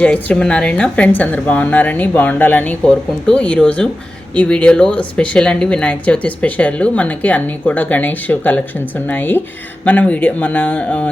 జై శ్రీమనారాయణ ఫ్రెండ్స్ అందరు బాగున్నారని బాగుండాలని కోరుకుంటూ ఈరోజు ఈ వీడియోలో స్పెషల్ అండి వినాయక చవితి స్పెషల్ మనకి అన్నీ కూడా గణేష్ కలెక్షన్స్ ఉన్నాయి. మన వీడియో మన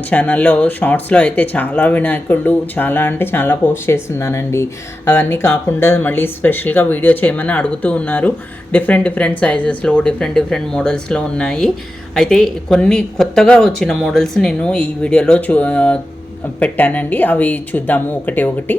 ఛానల్లో షార్ట్స్లో అయితే చాలా వినాయకుడు చాలా అంటే చాలా పోస్ట్ చేస్తున్నానండి. అవన్నీ కాకుండా మళ్ళీ స్పెషల్గా వీడియో చేయమని అడుగుతూ ఉన్నారు. డిఫరెంట్ డిఫరెంట్ సైజెస్లో డిఫరెంట్ డిఫరెంట్ మోడల్స్లో ఉన్నాయి. అయితే కొన్ని కొత్తగా వచ్చిన మోడల్స్ నేను ఈ వీడియోలో చూ పెట్టానండి. అవి చూద్దాము ఒకటి ఒకటి.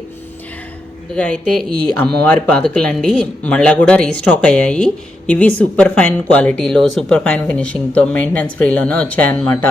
ముందుగా అయితే ఈ అమ్మవారి పాదుకలండి. మళ్ళీ కూడా రీస్టాక్ అయ్యాయి. ఇవి సూపర్ ఫైన్ క్వాలిటీలో సూపర్ ఫైన్ ఫినిషింగ్తో మెయింటెనెన్స్ ఫ్రీలోనే వచ్చాయన్నమాట.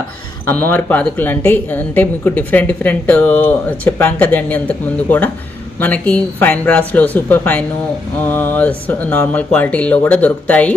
అమ్మవారి పాదుకలు అంటే అంటే మీకు డిఫరెంట్ డిఫరెంట్ చెప్పాం కదండి అంతకుముందు కూడా. మనకి ఫైన్ బ్రాస్లో సూపర్ ఫైన్ నార్మల్ క్వాలిటీల్లో కూడా దొరుకుతాయి.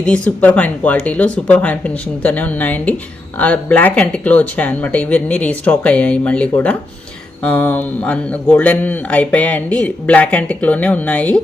ఇది సూపర్ ఫైన్ క్వాలిటీలో సూపర్ ఫైన్ ఫినిషింగ్తోనే ఉన్నాయండి. బ్లాక్ యాంటిక్లో వచ్చాయన్నమాట. ఇవన్నీ రీస్టాక్ అయ్యాయి మళ్ళీ కూడా. గోల్డెన్ అయిపోయాయండి. బ్లాక్ యాంటిక్లోనే ఉన్నాయి.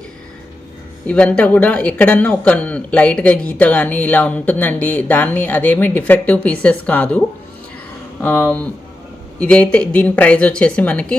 ఇవంతా కూడా ఎక్కడన్నా ఒక లైట్గా గీత కానీ ఇలా ఉంటుందండి. దాన్ని అదేమి డిఫెక్టివ్ పీసెస్ కాదు. ఇదైతే దీని ప్రైస్ వచ్చేసి మనకి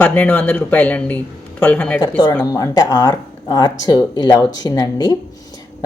పన్నెండు వందల రూపాయలండి. ట్వెల్వ్ హండ్రెడ్ తోరణం అంటే ఆర్ ఆర్చ్ ఇలా వచ్చిందండి.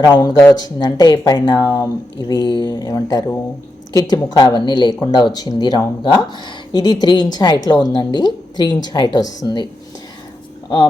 రౌండ్గా వచ్చిందంటే పైన ఇవి ఏమంటారు కిట్టి ముఖ అవన్నీ లేకుండా వచ్చింది రౌండ్గా. ఇది త్రీ ఇంచ్ హైట్లో ఉందండి. త్రీ ఇంచ్ హైట్ వస్తుంది.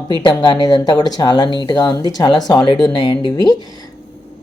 పీఠం కానీ ఇదంతా కూడా చాలా నీట్గా ఉంది. చాలా సాలిడ్ ఉన్నాయండి ఇవి.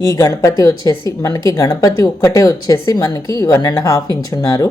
ఈ గణపతి వచ్చేసి మనకి గణపతి ఒక్కటే వచ్చేసి మనకి వన్ అండ్ హాఫ్ ఇంచ్ ఉన్నారు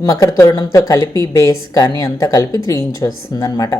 మకర తోరణంతో కలిపి బేస్ కానీ అంతా కలిపి త్రీ ఇంచ్ వస్తుంది అనమాట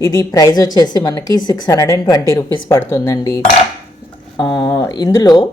ఇది ప్రైస్ వచ్చేసి మనకి six hundred and twenty rupees పడుతుందండి. ఇందులో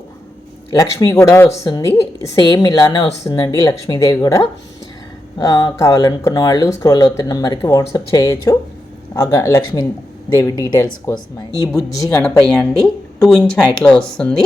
లక్ష్మి కూడా వస్తుంది. సేమ్ ఇలానే వస్తుందండి లక్ష్మీదేవి కూడా. కావాలనుకున్న వాళ్ళు స్క్రోల్ అవుతున్న నెంబర్కి వాట్సాప్ చేయొచ్చు. ఆ గ- లక్ష్మీదేవి డీటెయిల్స్ కోసమే. ఈ బుజ్జి గణపయ్య అండి టూ ఇంచ్ హైట్లో వస్తుంది.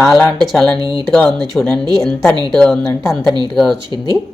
చాలా అంటే చాలా నీట్గా ఉంది చూడండి. ఎంత నీట్గా ఉందంటే అంత నీట్గా వచ్చింది.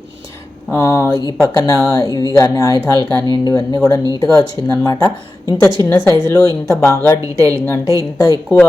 ఈ పక్కన ఇవి కానీ ఆయుధాలు కానివ్వండి ఇవన్నీ కూడా నీట్గా వచ్చిందనమాట ఇంత చిన్న సైజులో ఇంత బాగా డీటెయిలింగ్ అంటే ఇంత ఎక్కువ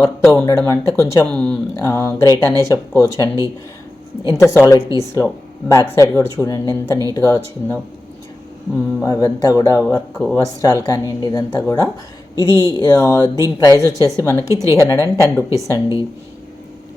వర్క్తో ఉండడం అంటే కొంచెం గ్రేట్ అనే చెప్పుకోవచ్చండి. ఇంత సాలిడ్ పీస్లో బ్యాక్ సైడ్ కూడా చూడండి ఎంత నీట్గా వచ్చిందో. అవంతా కూడా వర్క్ వస్త్రాలు కానివ్వండి ఇదంతా కూడా. ఇది దీని ప్రైస్ వచ్చేసి మనకి three hundred and ten rupees అండి.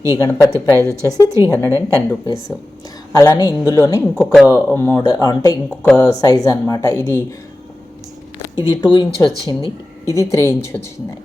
ఈ గణపతి ప్రైస్ వచ్చేసి three hundred and ten rupees అలానే ఇందులోనే ఇంకొక మోడల్ అంటే ఇంకొక సైజ్ అనమాట ఇది ఇది టూ ఇంచ్ వచ్చింది ఇది త్రీ ఇంచ్ వచ్చింది.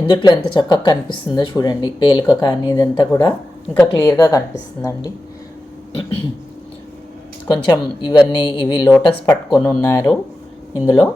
ఇందుట్లో ఎంత చక్కగా కనిపిస్తుందో చూడండి. పేలుక కానీ ఇదంతా కూడా ఇంకా క్లియర్గా కనిపిస్తుందండి. కొంచెం ఇవన్నీ ఇవి లోటస్ పట్టుకొని ఉన్నారు ఇందులో.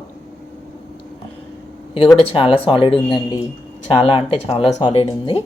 ఇది కూడా చాలా సాలిడ్ ఉందండి. చాలా అంటే చాలా సాలిడ్ ఉంది.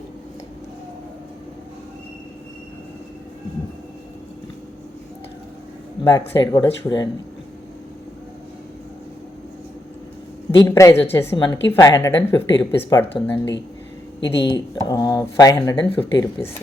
బ్యాక్ సైడ్ కూడా చూడండి. దీని ప్రైస్ వచ్చేసి మనకి five hundred and fifty rupees పడుతుందండి. ఇది five hundred and fifty rupees.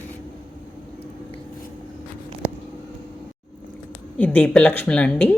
ఈ దీపలక్ష్ములు అండి.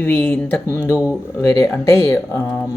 ఇవి ఇంతకుముందు వేరే అంటే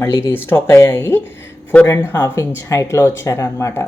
మళ్ళీ మళ్ళీ రీస్టాక్ అయ్యాయి. ఫోర్ అండ్ హాఫ్ ఇంచ్ హైట్లో వచ్చారనమాట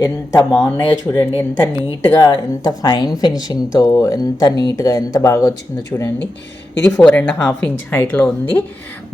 ఎంత బాగున్నాయో చూడండి ఎంత నీట్గా ఎంత ఫైన్ ఫినిషింగ్తో ఎంత నీట్గా ఎంత బాగా వచ్చిందో చూడండి. ఇది ఫోర్ అండ్ హాఫ్ ఇంచ్ హైట్లో ఉంది.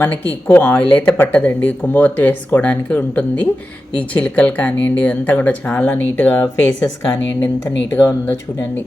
మనకి ఎక్కువ ఆయిల్ అయితే పట్టదండి కుంభవత్తి వేసుకోవడానికి ఉంటుంది. ఈ చిలుకలు కానివ్వండి అంతా కూడా చాలా నీట్గా ఫేసెస్ కానివ్వండి ఎంత నీట్గా ఉందో చూడండి.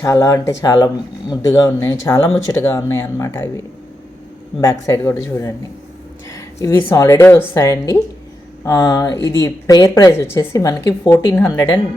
చాలా అంటే చాలా ముద్దుగా ఉన్నాయి చాలా ముచ్చటగా ఉన్నాయి అన్నమాట అవి. బ్యాక్ సైడ్ కూడా చూడండి. ఇవి సాలిడే వస్తాయండి. ఇది పేర్ ప్రైస్ వచ్చేసి మనకి fourteen hundred and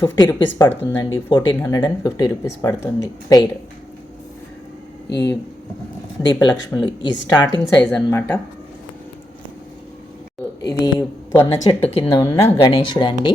fifty rupees పడుతుందండి. Fourteen hundred and fifty rupees పడుతుంది పెయిర్ ఈ దీపలక్ష్ములు ఈ స్టార్టింగ్ సైజ్ అనమాట ఇది పొన్న చెట్టు కింద ఉన్న గణేశుడు అండి.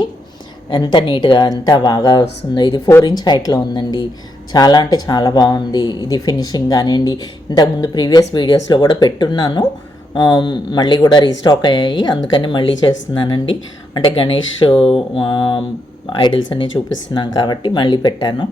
ఎంత నీట్గా ఎంత బాగా వస్తుందో. ఇది ఫోర్ ఇంచ్ హైట్లో ఉందండి. చాలా అంటే చాలా బాగుంది. ఇది ఫినిషింగ్ కానివ్వండి. ఇంతకుముందు ప్రీవియస్ వీడియోస్లో కూడా పెట్టున్నాను. మళ్ళీ కూడా రీస్టాక్ అయ్యాయి. అందుకని మళ్ళీ చేస్తున్నానండి. అంటే గణేష్ ఐడల్స్ అన్నీ చూపిస్తున్నాం కాబట్టి మళ్ళీ పెట్టాను.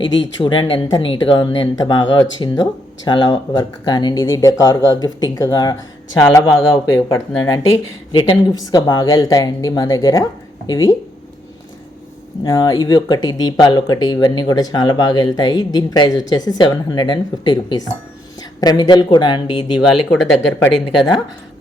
ఇది చూడండి ఎంత నీట్గా ఉంది ఎంత బాగా వచ్చిందో. చాలా వర్క్ కానివ్వండి. ఇది డెకార్గా గిఫ్టింగ్గా చాలా బాగా ఉపయోగపడుతుందండి. అంటే రిటర్న్ గిఫ్ట్స్గా బాగా వెళ్తాయండి మా దగ్గర. ఇవి ఇవి ఒకటి దీపాలు ఒకటి ఇవన్నీ కూడా చాలా బాగా వెళ్తాయి. దీని ప్రైస్ వచ్చేసి seven hundred and fifty rupees ప్రమిదలు కూడా అండి. దివాళీ కూడా దగ్గర పడింది కదా.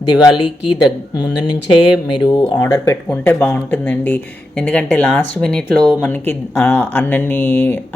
దివాళీకి దగ్ ముందు నుంచే మీరు ఆర్డర్ పెట్టుకుంటే బాగుంటుందండి. ఎందుకంటే లాస్ట్ మినిట్లో మనకి అన్నన్ని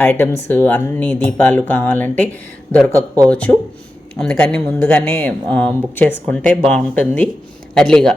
ఐటమ్స్ అన్ని దీపాలు కావాలంటే దొరకకపోవచ్చు. అందుకని ముందుగానే బుక్ చేసుకుంటే బాగుంటుంది. అర్లీగా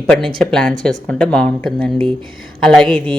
ఇప్పటి నుంచే ప్లాన్ చేసుకుంటే బాగుంటుందండి. అలాగే ఇది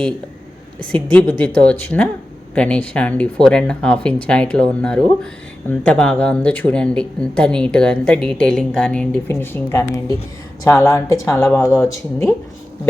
సిద్ధి బుద్ధితో వచ్చిన గణేష అండి. ఫోర్ అండ్ హాఫ్ ఇంచ్ హైట్లో ఉన్నారు. ఎంత బాగా ఉందో చూడండి. ఎంత నీట్గా ఎంత డీటెయిలింగ్ కానివ్వండి ఫినిషింగ్ కానివ్వండి. చాలా అంటే చాలా బాగా వచ్చింది.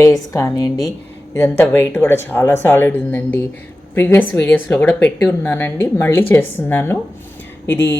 బేస్ కానివ్వండి. ఇదంతా వెయిట్ కూడా చాలా సాలిడ్ ఉందండి. ప్రీవియస్ వీడియోస్లో కూడా పెట్టి ఉన్నానండి. మళ్ళీ చేస్తున్నాను. ఇది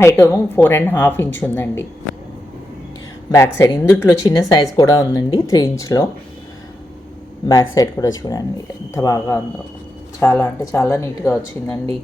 హైట్ ఏమో ఫోర్ అండ్ హాఫ్ ఇంచ్ ఉందండి. బ్యాక్ సైడ్ ఇందుట్లో చిన్న సైజ్ కూడా ఉందండి. త్రీ ఇంచ్లో బ్యాక్ సైడ్ కూడా చూడండి. ఎంత బాగా ఉందో. చాలా అంటే చాలా నీట్గా వచ్చిందండి.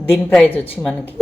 దీని ప్రైస్ వచ్చి మనకి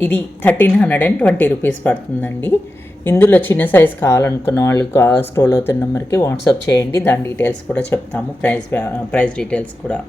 ఇది thirteen hundred and twenty rupees పడుతుందండి. ఇందులో చిన్న సైజ్ కావాలనుకున్న వాళ్ళు స్క్రోల్ అవుతున్న నెంబర్కి వాట్సాప్ చేయండి. దాని డీటెయిల్స్ కూడా చెప్తాము ప్రైస్ ప్రైస్ డీటెయిల్స్ కూడా.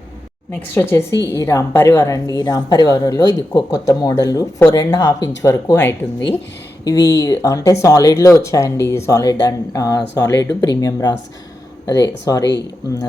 నెక్స్ట్ వచ్చేసి ఈ రామ్ అండి. ఈ రాంపరివారంలో ఇది కొ- కొత్త model four and half inch వరకు హైట్ ఉంది. ఇవి అంటే సాలిడ్లో వచ్చాయండి. Solid and solid premium brass అదే సారీ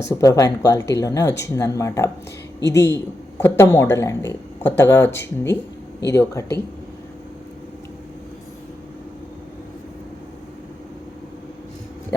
సూపర్ ఫైన్ క్వాలిటీలోనే వచ్చిందనమాట ఇది కొత్త మోడల్ అండి. కొత్తగా వచ్చింది. ఇది ఒకటి.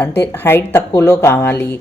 అంటే హైట్ తక్కువలో కావాలి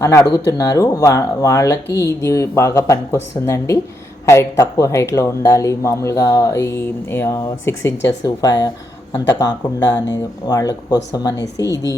అని అడుగుతున్నారు. వా వాళ్ళకి ఇది బాగా పనికొస్తుందండి. హైట్ తక్కువ హైట్లో ఉండాలి. మామూలుగా ఈ సిక్స్ ఇంచెస్ ఫైవ్ అంత కాకుండా అనే వాళ్ళ కోసం అనేసి ఇది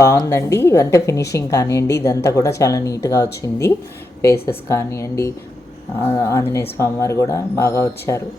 బాగుందండి. అంటే ఫినిషింగ్ కానివ్వండి ఇదంతా కూడా చాలా నీట్గా వచ్చింది. ఫేసెస్ కానివ్వండి ఆంజనేయ స్వామి వారు కూడా బాగా వచ్చారు.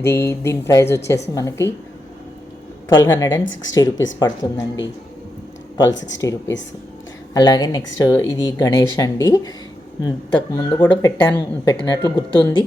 ఇది దీని ప్రైస్ వచ్చేసి మనకి twelve hundred and sixty rupees పడుతుందండి. Twelve sixty rupees. అలాగే నెక్స్ట్ ఇది గణేష్ అండి. ఇంతకు ముందు కూడా పెట్టాను పెట్టినట్లు గుర్తుంది.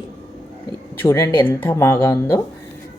చూడండి ఎంత బాగా ఉందో.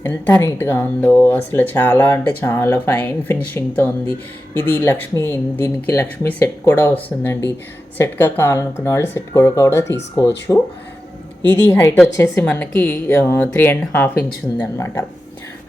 ఎంత నీట్గా ఉందో. అసలు చాలా అంటే చాలా ఫైన్ ఫినిషింగ్తో ఉంది. ఇది లక్ష్మి దీనికి లక్ష్మి సెట్ కూడా వస్తుందండి. సెట్గా కావాలనుకున్న వాళ్ళు సెట్ కూడా కూడా తీసుకోవచ్చు. ఇది హైట్ వచ్చేసి మనకి త్రీ అండ్ హాఫ్ ఇంచ్ ఉందన్నమాట.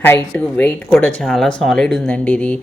హైట్ వెయిట్ కూడా చాలా సాలిడ్ ఉందండి ఇది.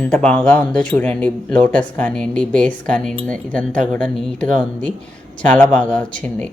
ఎంత బాగా ఉందో చూడండి. లోటస్ కానివ్వండి బేస్ కానివ్వండి ఇదంతా కూడా నీట్గా ఉంది. చాలా బాగా వచ్చింది.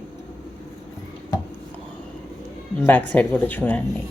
బ్యాక్ సైడ్ కూడా చూడండి.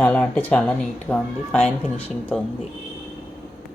చాలా అంటే చాలా నీట్గా ఉంది ఫైన్ ఫినిషింగ్తో ఉంది.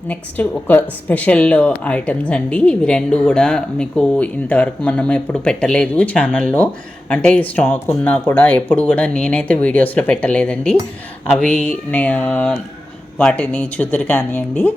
నెక్స్ట్ ఒక స్పెషల్ ఐటమ్స్ అండి. ఇవి రెండు కూడా మీకు ఇంతవరకు మనం ఎప్పుడు పెట్టలేదు ఛానల్లో. అంటే స్టాక్ ఉన్నా కూడా ఎప్పుడు కూడా నేనైతే వీడియోస్లో పెట్టలేదండి. అవి నే వాటిని చూద్దరు కానివ్వండి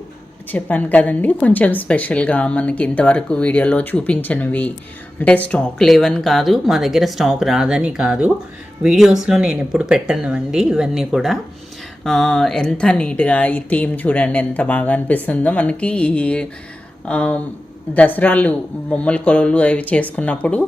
చెప్పాను కదండి కొంచెం స్పెషల్గా మనకి ఇంతవరకు వీడియోలో చూపించనివి. అంటే స్టాక్ లేవని కాదు మా దగ్గర స్టాక్ రాదని కాదు. వీడియోస్లో నేను ఎప్పుడు పెట్టను అండి ఇవన్నీ కూడా. ఎంత నీట్గా ఈ థీమ్ చూడండి ఎంత బాగా అనిపిస్తుందో. మనకి ఈ దసరాలు బొమ్మల కొలలు అవి చేసుకున్నప్పుడు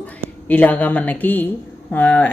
ఇలాగా మనకి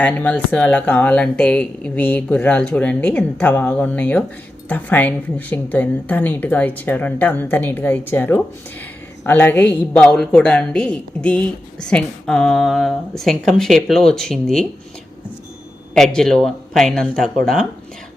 యానిమల్స్ అలా కావాలంటే ఇవి గుర్రాలు చూడండి ఎంత బాగున్నాయో. ఎంత ఫైన్ ఫినిషింగ్తో ఎంత నీట్గా ఇచ్చారు అంటే అంత నీట్గా ఇచ్చారు. అలాగే ఈ బౌల్ కూడా అండి ఇది శం శంఖం షేప్లో వచ్చింది. ఎడ్జ్లో పైన అంతా కూడా.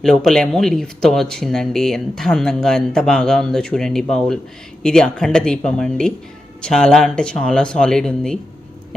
లోపలేమో లీఫ్తో వచ్చిందండి. ఎంత అందంగా ఎంత బాగా ఉందో చూడండి బౌల్ ఇది అఖండ దీపం అండి. చాలా అంటే చాలా సాలిడ్ ఉంది.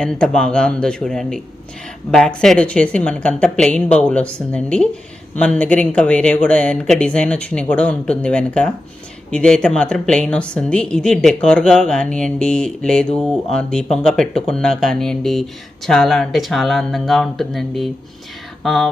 ఎంత బాగా ఉందో చూడండి. బ్యాక్ సైడ్ వచ్చేసి మనకంతా ప్లెయిన్ బౌల్ వస్తుందండి. మన దగ్గర ఇంకా వేరే కూడా వెనక డిజైన్ వచ్చినవి కూడా ఉంటుంది వెనక. ఇదైతే మాత్రం ప్లెయిన్ వస్తుంది. ఇది డెకోర్గా కానివ్వండి లేదు దీపంగా పెట్టుకున్నా కానివ్వండి చాలా అంటే చాలా అందంగా ఉంటుందండి.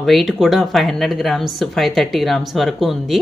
వెయిట్ కూడా five hundred grams five thirty grams వరకు ఉంది.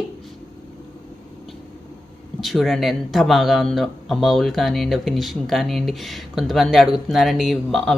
చూడండి ఎంత బాగా ఉందో. ఆ బౌల్ కానివ్వండి ఫినిషింగ్ కానివ్వండి కొంతమంది అడుగుతున్నారండి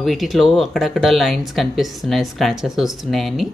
వీటిలో అక్కడక్కడ లైన్స్ కనిపిస్తున్నాయి స్క్రాచెస్ వస్తున్నాయని.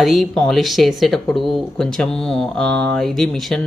అది పాలిష్ చేసేటప్పుడు కొంచెం ఇది మిషన్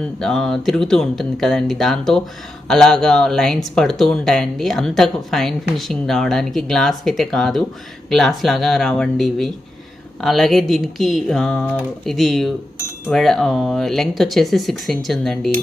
తిరుగుతూ ఉంటుంది కదండి. దాంతో అలాగా లైన్స్ పడుతూ ఉంటాయండి. అంత ఫైన్ ఫినిషింగ్ రావడానికి గ్లాస్ అయితే కాదు. గ్లాస్ లాగా రావండి ఇవి. అలాగే దీనికి ఇది ఇది లెంగ్త్ వచ్చేసి సిక్స్ ఇంచ్ ఉందండి.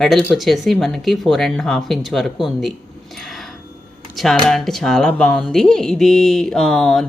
వెడల్పు వచ్చేసి మనకి ఫోర్ అండ్ హాఫ్ ఇంచ్ వరకు ఉంది. చాలా అంటే చాలా బాగుంది. ఇది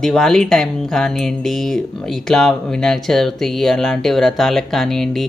దివాళీ టైం కానివ్వండి ఇట్లా వినాయక చవితి అలాంటి వ్రతాలకు కానివ్వండి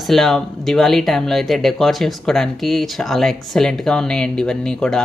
అసలు దివాళీ టైంలో అయితే డెకార్ చేసుకోవడానికి చాలా ఎక్సలెంట్గా ఉన్నాయండి ఇవన్నీ కూడా.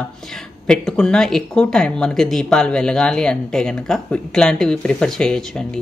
పెట్టుకున్న ఎక్కువ టైం మనకి దీపాలు వెలగాలి అంటే కనుక ఇట్లాంటివి ప్రిఫర్ చేయొచ్చు అండి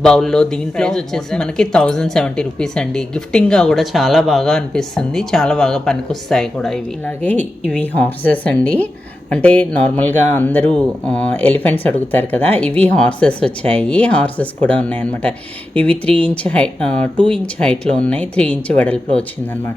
బౌల్లో దీంట్లో వచ్చేసి మనకి థౌజండ్ సెవెంటీ రూపీస్ అండి. గిఫ్టింగ్గా కూడా చాలా బాగా అనిపిస్తుంది. చాలా బాగా పనికొస్తాయి కూడా ఇవి. అలాగే ఇవి హార్సెస్ అండి. అంటే నార్మల్గా అందరూ ఎలిఫెంట్స్ అడుగుతారు కదా ఇవి హార్సెస్ వచ్చాయి. హార్సెస్ కూడా ఉన్నాయన్నమాట. ఇవి three inch high two inch హైట్లో ఉన్నాయి. త్రీ ఇంచ్ వెడల్పులో వచ్చిందనమాట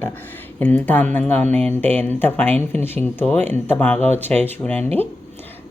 ఎంత అందంగా ఉన్నాయంటే ఎంత ఫైన్ ఫినిషింగ్తో ఎంత బాగా వచ్చాయో చూడండి.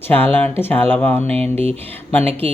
చాలా అంటే చాలా బాగున్నాయండి. మనకి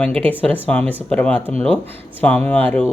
వెంకటేశ్వర స్వామి సుప్రభాతంలో స్వామివారు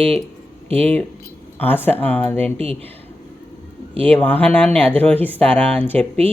ఏ ఏ ఆస అదేంటి ఏ వాహనాన్ని అధిరోహిస్తారా అని చెప్పి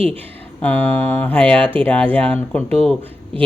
హయాతి రాజా అనుకుంటూ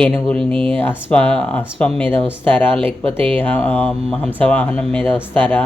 ఏనుగుల్ని అశ్వ అశ్వం మీద వస్తారా? లేకపోతే హంసవాహనం మీద వస్తారా?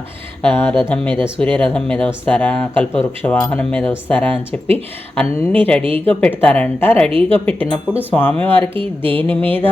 రథం మీద సూర్యరథం మీద వస్తారా? కల్పవృక్ష వాహనం మీద వస్తారా అని చెప్పి అన్నీ రెడీగా పెడతారంట. రెడీగా పెట్టినప్పుడు స్వామివారికి దేని మీద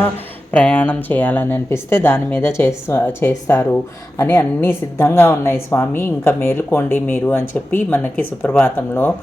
ప్రయాణం చేయాలని అనిపిస్తే దాని మీద చేస్తా చేస్తారు అని అన్నీ సిద్ధంగా ఉన్నాయి. స్వామి ఇంకా మేలుకోండి మీరు అని చెప్పి మనకి సుప్రభాతంలో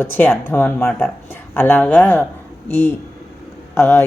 వచ్చే అర్థం అనమాట అలాగా ఈ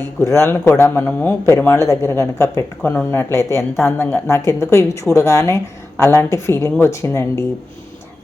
ఈ గుర్రాలను కూడా మనము పెరుమాళ్ళ దగ్గర కనుక పెట్టుకొని ఉన్నట్లయితే ఎంత అందంగా నాకెందుకో ఇవి చూడగానే అలాంటి ఫీలింగ్ వచ్చిందండి.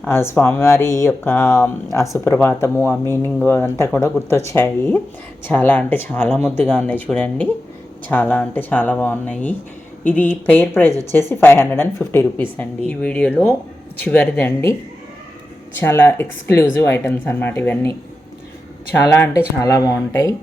ఆ స్వామివారి యొక్క ఆ సుప్రభాతము ఆ మీనింగ్ అంతా కూడా గుర్తొచ్చాయి. చాలా అంటే చాలా ముద్దుగా ఉన్నాయి చూడండి. చాలా అంటే చాలా బాగున్నాయి. ఇది పెయిర్ ప్రైస్ వచ్చేసి five hundred and fifty rupees అండి. ఈ వీడియోలో చివరిదండి. చాలా ఎక్స్క్లూజివ్ ఐటమ్స్ అన్నమాట ఇవన్నీ. చాలా అంటే చాలా బాగుంటాయి.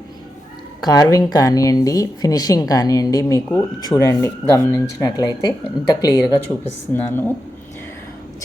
కార్వింగ్ కానివ్వండి ఫినిషింగ్ కానివ్వండి మీకు చూడండి గమనించినట్లయితే ఎంత క్లియర్గా చూపిస్తున్నాను.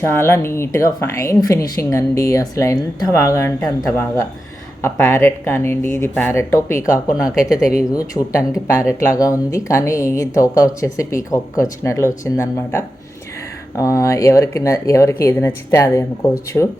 చాలా నీట్గా ఫైన్ ఫినిషింగ్ అండి. అసలు ఎంత బాగా అంటే అంత బాగా. ఆ ప్యారెట్ కానివ్వండి ఇది ప్యారెట్టో పీకాకో నాకైతే తెలియదు చూడటానికి ప్యారెట్ లాగా ఉంది. కానీ ఈ తోక వచ్చేసి పీకాక్ వచ్చినట్లు వచ్చిందనమాట ఎవరికి న- ఎవరికి ఏది నచ్చితే అది అనుకోవచ్చు.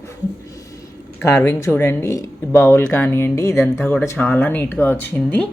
కార్వింగ్ చూడండి బౌల్ కానివ్వండి ఇదంతా కూడా చాలా నీట్గా వచ్చింది.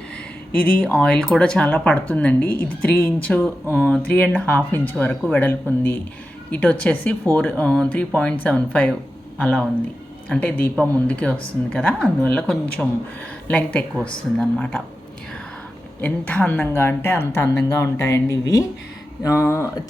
ఇది ఆయిల్ కూడా చాలా పడుతుందండి. ఇది three inch three and half inch వరకు వెడల్పు ఉంది. ఇటు వచ్చేసి four three point seven five అలా ఉంది. అంటే దీపం ముందుకే వస్తుంది కదా అందువల్ల కొంచెం లెంగ్త్ ఎక్కువ వస్తుంది అనమాట ఎంత అందంగా అంటే అంత అందంగా ఉంటాయండి ఇవి.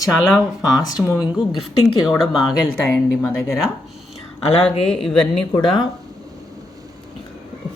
చాలా ఫాస్ట్ మూవింగ్ గిఫ్టింగ్కి కూడా బాగా వెళ్తాయండి మా దగ్గర. అలాగే ఇవన్నీ కూడా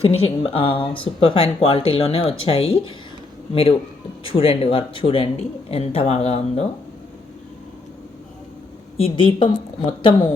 ఫినిషింగ్ సూపర్ ఫైన్ క్వాలిటీలోనే వచ్చాయి. మీరు చూడండి వర్క్ చూడండి ఎంత బాగా ఉందో. ఈ దీపం మొత్తము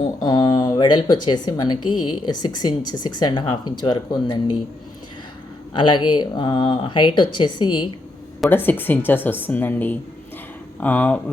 వెడల్పు వచ్చేసి మనకి six inch six and half inch వరకు ఉందండి. అలాగే హైట్ వచ్చేసి కూడా సిక్స్ ఇంచెస్ వస్తుందండి.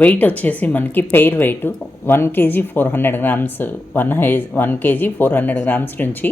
వెయిట్ వచ్చేసి మనకి pair weight one KG four hundred grams one high one KG four hundred grams నుంచి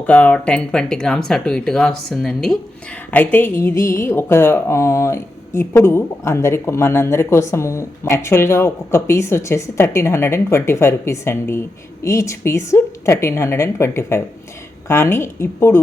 ఒక టెన్ ట్వంటీ గ్రామ్స్ అటు ఇటుగా వస్తుందండి. అయితే ఇది ఒక ఇప్పుడు అందరి మనందరి కోసము యాక్చువల్గా ఒక్కొక్క పీస్ వచ్చేసి thirteen hundred and twenty five rupees అండి. Each piece thirteen hundred and twenty five కానీ ఇప్పుడు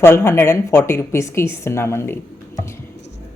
ట్వెల్వ్ హండ్రెడ్ అండ్ ఫార్టీ రూపీస్కి ఇస్తున్నామండి.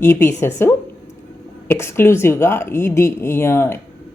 ఈ పీసెస్ ఎక్స్క్లూజివ్గా ఇది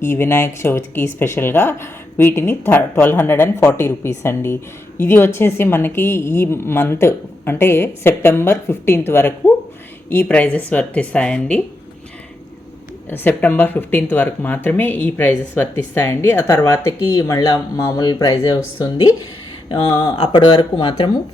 ఈ- వినాయక చవితికి స్పెషల్గా వీటిని థ twelve hundred and forty rupees అండి. ఇది వచ్చేసి మనకి ఈ మంత్ అంటే సెప్టెంబర్ ఫిఫ్టీన్త్ వరకు ఈ ప్రైజెస్ వర్తిస్తాయండి. సెప్టెంబర్ ఫిఫ్టీన్త్ వరకు మాత్రమే ఈ ప్రైజెస్ వర్తిస్తాయండి. ఆ తర్వాతకి మళ్ళీ మామూలు ప్రైజే వస్తుంది. అప్పటి వరకు మాత్రము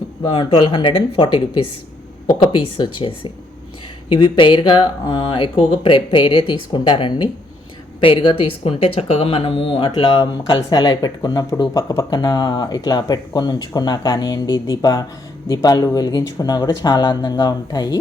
twelve hundred and forty rupees ఒక పీస్ వచ్చేసి. ఇవి పేరుగా ఎక్కువగా ప్రే పేరే తీసుకుంటారండి. పేరుగా తీసుకుంటే చక్కగా మనము అట్లా కలశాలు అవి పెట్టుకున్నప్పుడు పక్క పక్కన ఇట్లా పెట్టుకొని ఉంచుకున్నా కానివ్వండి దీప దీపాలు వెలిగించుకున్నా కూడా చాలా అందంగా ఉంటాయి.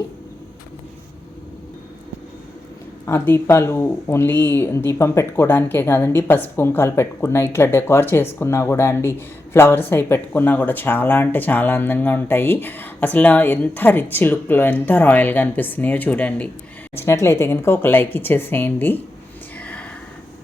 ఆ దీపాలు ఓన్లీ దీపం పెట్టుకోవడానికే కాదండి పసుపు కుంకాలు పెట్టుకున్నా ఇట్లా డెకార్ చేసుకున్నా కూడా అండి ఫ్లవర్స్ అవి పెట్టుకున్నా కూడా చాలా అంటే చాలా అందంగా ఉంటాయి. అసలు ఎంత రిచ్ లుక్లో ఎంత రాయల్గా అనిపిస్తున్నాయో చూడండి. నచ్చినట్లయితే కనుక ఒక లైక్ ఇచ్చేసేయండి.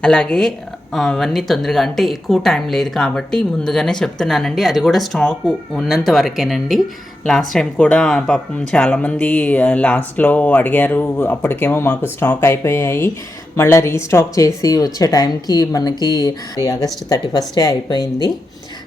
అలాగే అవన్నీ తొందరగా అంటే ఎక్కువ టైం లేదు కాబట్టి ముందుగానే చెప్తున్నానండి. అది కూడా స్టాక్ ఉన్నంత వరకేనండి. లాస్ట్ టైం కూడా పాపం చాలామంది లాస్ట్లో అడిగారు అప్పటికేమో మాకు స్టాక్ అయిపోయాయి. మళ్ళీ రీస్టాక్ చేసి వచ్చే టైంకి మనకి ఆగస్ట్ థర్టీ ఫస్టే అయిపోయింది.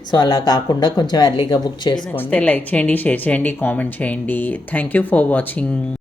సో అలా కాకుండా కొంచెం ఎర్లీగా బుక్ చేసుకోండి. లైక్ చేయండి షేర్ చేయండి కామెంట్ చేయండి. Thank you for watching.